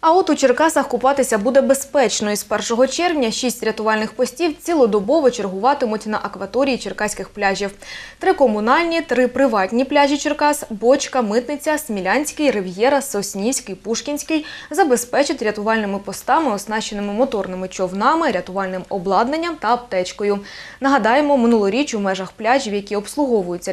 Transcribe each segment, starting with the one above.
А от у Черкасах купатися буде безпечно. Із 1 червня шість рятувальних постів цілодобово чергуватимуть на акваторії черкаських пляжів. Три комунальні, три приватні пляжі Черкас, Бочка, Митниця, Смілянський, Рив'єра, Соснівський, Пушкінський забезпечать рятувальними постами, оснащеними моторними човнами, рятувальним обладнанням та аптечкою. Нагадаємо, минулоріч у межах пляжів, які обслуговуються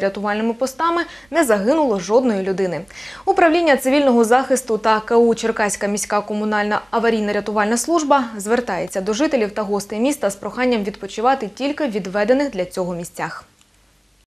рятувальними постами, не загинуло жодної людини. Управління цивільного захисту та КУ Черкаська міська комунальна аварійна рятувальна служба звертається до жителів та гостей міста з проханням відпочивати тільки в відведених для цього місцях.